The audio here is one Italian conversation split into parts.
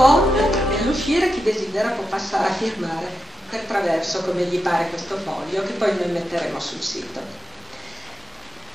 foglio e all'uscire chi desidera può passare a firmare per traverso come gli pare questo foglio che poi noi metteremo sul sito.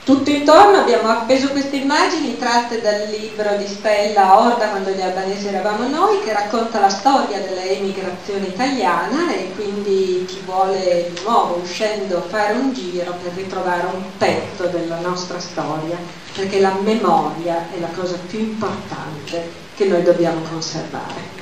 Tutto intorno abbiamo appeso queste immagini tratte dal libro di Stella Orda quando gli albanesi eravamo noi che racconta la storia dell'emigrazione italiana e quindi chi vuole di nuovo uscendo fare un giro per ritrovare un pezzo della nostra storia perché la memoria è la cosa più importante che noi dobbiamo conservare.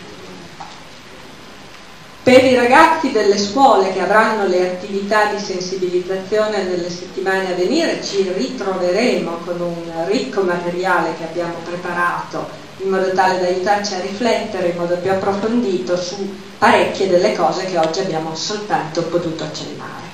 Per i ragazzi delle scuole che avranno le attività di sensibilizzazione nelle settimane a venire ci ritroveremo con un ricco materiale che abbiamo preparato in modo tale da aiutarci a riflettere in modo più approfondito su parecchie delle cose che oggi abbiamo soltanto potuto accennare.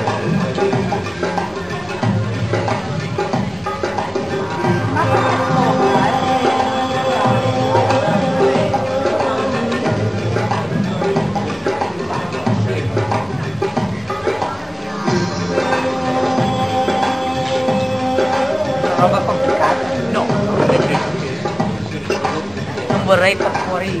correcto por ahí.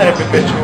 Sarebbe piaciuto